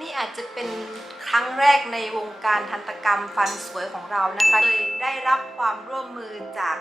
นี่อาจจะเป็นครั้งแรกในวงการทันตกรรมฟันสวยของเรานะคะเลยได้รับความร่วมมือจาก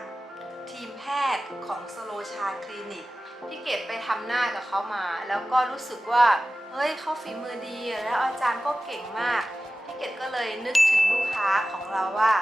ทีมแพทย์ของสโลชาคลินิกพี่เกดไปทำหน้ากับเขามา แล้วก็รู้สึกว่า เฮ้ยเขาฝีมือดี แล้วอาจารย์ก็เก่งมาก พี่เกดก็เลยนึกถึงลูกค้าของเราว่า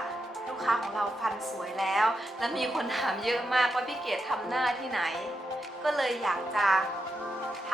ลูกค้าของเราฟันสวยแล้ว แล้วมีคนถามเยอะมากว่าพี่เกดทำหน้าที่ไหน ก็เลยอยากจะ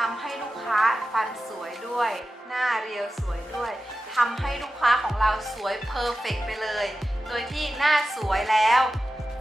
ทำให้ลูกค้าฟันสวยด้วย หน้าเรียวสวยด้วยทำให้ลูกค้าของเราสวยเพอร์เฟกไปเลย โดยที่หน้าสวยแล้ว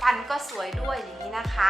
ฟันก็สวยด้วยอย่างนี้นะคะ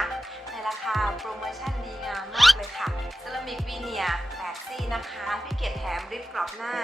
ในราคาโปรโมชั่นดีงามมากเลยค่ะเซรามิกวีเนีย8ซี่นะคะพี่เกดแถมริบกรอบหน้า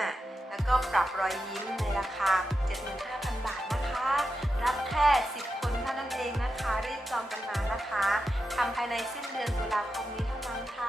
แล้วก็ปรับรอยยิ้มในราคา 75,000 บาทนะคะ รับแค่ 10 คนเท่านั้นเองนะคะ รีบจองกันมานะคะทำภายในสิ้นเดือนตุลาคมนี้เท่านั้นค่ะ